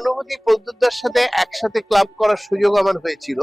অনুভূতি প্রদ্যুৎদার সাথে একসাথে ক্লাব করার সুযোগ আমার হয়েছিল।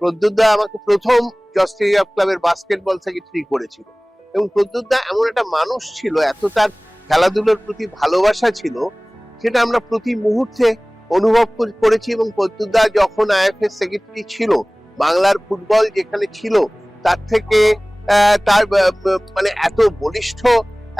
প্রদ্যুৎদা আমাকে প্রথম জস্টেরিয়া ক্লাবের বাস্কেটবল সেক্রেটারি করেছিল। এবং প্রদ্যুৎদা এমন একটা মানুষ ছিল, এত তার খেলাধুলোর প্রতি ভালোবাসা ছিল, সেটা আমরা প্রতি মুহূর্তে অনুভব করেছি এবং প্রদ্যুৎদা যখন আইএফএস সেক্রেটারি ছিল, বাংলার ফুটবল যেখানে ছিল, তার থেকে তার মানে এত বলিষ্ঠ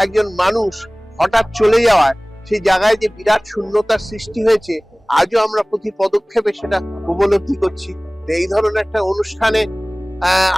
একজন মানুষ হঠাৎ চলে যাওয়ায় সেই জায়গায় যে বিরাট শূন্যতার সৃষ্টি হয়েছে, আজও আমরা প্রতি পদক্ষেপে সেটা উপলব্ধি করছি। এই ধরনের একটা অনুষ্ঠানে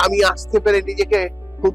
আমি আসতে পেরে নিজেকে খুব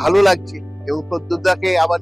ভালো লাগছে এবং প্রদ্যুৎদাকে আবার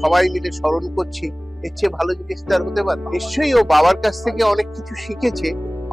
সবাই মিলে স্মরণ করছি। এর চেয়ে ভালো জিনিস তার হতে পারে নিশ্চয়ই ও বাবার কাছ থেকে অনেক কিছু শিখেছে,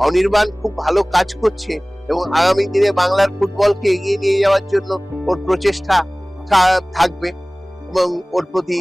অনির্বাণ খুব ভালো কাজ করছে এবং আগামী দিনে বাংলার ফুটবলকে এগিয়ে নিয়ে যাওয়ার জন্য ওর প্রচেষ্টা থাকবে এবং ওর প্রতি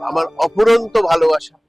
আমার অফুরন্ত ভালোবাসা।